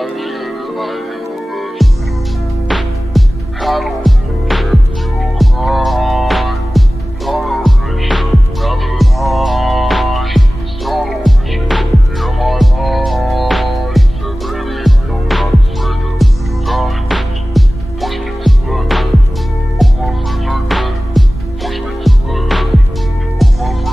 I don't care